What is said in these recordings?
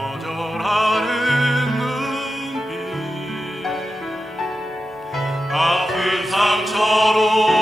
거절하는 눈빛. 아픈 상처로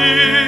Maria.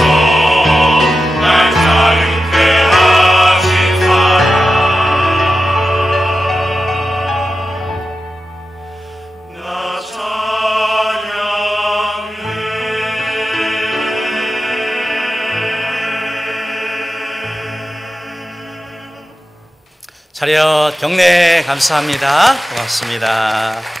차렷 경례 감사합니다. 고맙습니다.